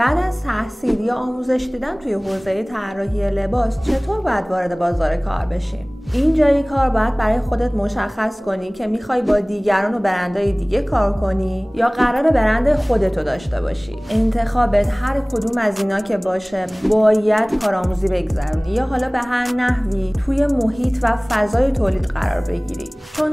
بعد از تحصیل یا آموزش دیدن توی حوزه طراحی لباس چطور باید وارد بازار کار بشیم؟ این جایی کار باید برای خودت مشخص کنی که می‌خوای با دیگران و برندهای دیگه کار کنی یا قرار برند خودتو داشته باشی. انتخابت هر کدوم از اینا که باشه باید کارآموزی بگذرونی یا حالا به هر نحوی توی محیط و فضای تولید قرار بگیری. چون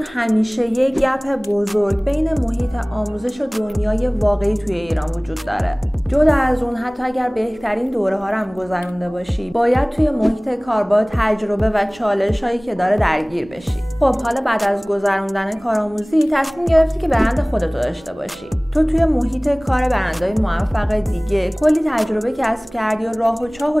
همیشه یه گپ بزرگ بین محیط آموزش و دنیای واقعی توی ایران وجود داره. جدا از اون حتی اگر بهترین دوره ها رو هم گذرونده باشی باید توی محیط کار با تجربه و چالش هایی که داره درگیر بشی. خب حالا بعد از گذروندن کارآموزی تصمیم گرفتی که برند خودتو داشته باشی. تو توی محیط کار برندهای موفق دیگه کلی تجربه کسب کردی و راه و چاه و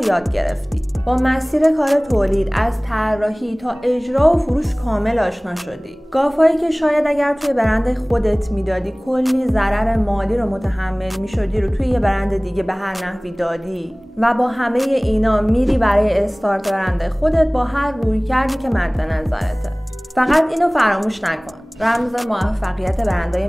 یاد گرفتی. با مسیر کار تولید از طراحی تا اجرا و فروش کامل آشنا شدی. گافایی که شاید اگر توی برند خودت می‌دادی کلی ضرر مالی رو متحمل می‌شدی رو توی یه برند دیگه به هر نحوی دادی. و با همه اینا میری برای استارت برند خودت با هر روی کردی که مد نظرته. فقط اینو فراموش نکن. رمز موفقیت برندهای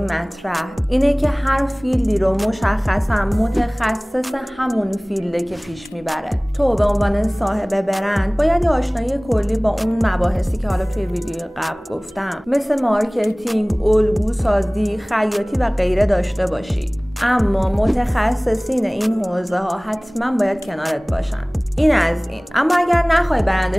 مطرح. اینه که هر field ی رو مشخصا متخصص همون field ه که پیش می‌بره. تو به عنوان صاحب برند باید آشنایی کلی با اون مباحثی که حالا توی ویدیو قبل گفتم مثل marketing، الگو سازی، خیاطی و غیره داشته باشی. اما متخصصین این حوزه ها حتما باید کنارت باشن. این از این. اما اگر نخوای برند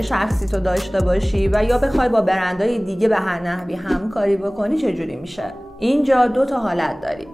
شخصی تو داشته باشی و یا بخوای با برندهای دیگه به هر نحوی همکاری بکنی چجوری میشه؟ اینجا دو تا حالت داری.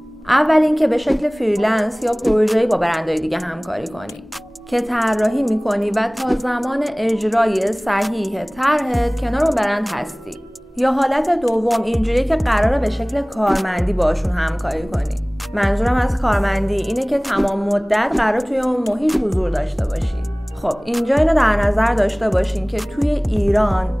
اول اینکه به شکل freelance یا پروژه‌ای با برندهای دیگه همکاری کنی که طراحی می‌کنی و تا زمان اجرای صحیح طرحت کنار اون برند هستی. یا حالت دوم اینجوریه که قراره به شکل کارمندی باشون همکاری کنی. منظورم از کارمندی اینه که تمام مدت قرار توی اون محیط حضور داشته باشی. خب اینجا اینو در نظر داشته باشین که توی ایران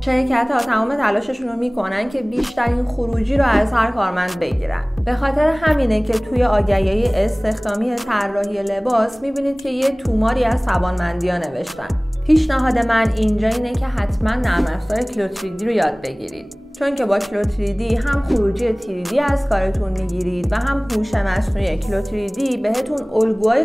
شرکت ها تمام تلاششون رو می‌کنن که بیشترین خروجی رو از هر کارمند بگیرن. به خاطر همینه که توی آگهی استخدامی طراحی لباس می‌بینید که یه توماری از توانمندی نوشتن. پیشنهاد من اینجا اینه که حتما نرم افزار کلوتریدی رو یاد بگیرید. چون که با کلوتریدی هم خروجی تریدی از کارتون می‌گیرید و هم هوش مصنوعی کلوتریدی بهتون الگوهای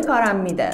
کارم میده.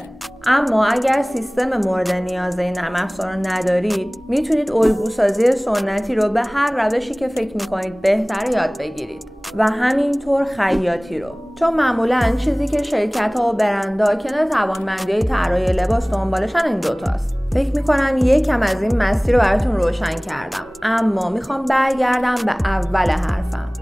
اما اگر سیستم مورد نیاز این نرم افزار رو ندارید می‌تونید الگوسازی سنتی رو به هر روشی که فکر می‌کنید بهتر یاد بگیرید. و همینطور خیاطی رو. چون معمولا چیزی که شرکت ها و برندا کنار توانمندی های طراحی لباس دنبالشن این دوتاست فکر می‌کنم یکم از این مسیر رو براتون روشن کردم. اما می‌خوام برگردم به اول حرفم.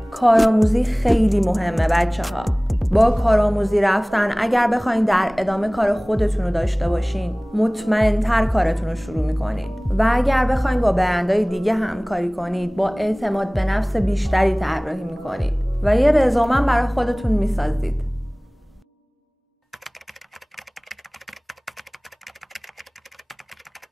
کارآموزی خیلی مهمه بچه ها با کارآموزی رفتن اگر بخواین در ادامه کار خودتون رو داشته باشین مطمئنتر کارتون رو شروع می‌کنید و اگر بخواین با برندهای دیگه همکاری کنید با اعتماد به نفس بیشتری طراحی می‌کنید. و یه رزومن برای خودتون می‌سازید.